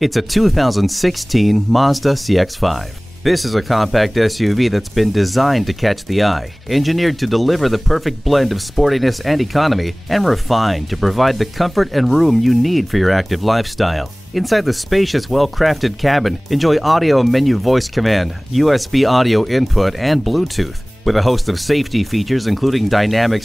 It's a 2016 Mazda CX-5. This is a compact SUV that's been designed to catch the eye, engineered to deliver the perfect blend of sportiness and economy, and refined to provide the comfort and room you need for your active lifestyle. Inside the spacious, well-crafted cabin, enjoy audio menu voice command, USB audio input, and Bluetooth. With a host of safety features including dynamic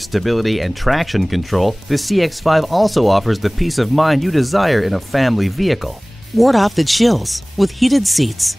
stability and traction control, the CX-5 also offers the peace of mind you desire in a family vehicle. Ward off the chills with heated seats.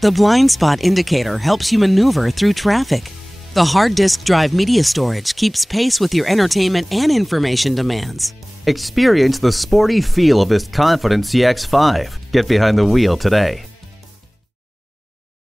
The blind spot indicator helps you maneuver through traffic. The hard disk drive media storage keeps pace with your entertainment and information demands. Experience the sporty feel of this confident CX-5. Get behind the wheel today.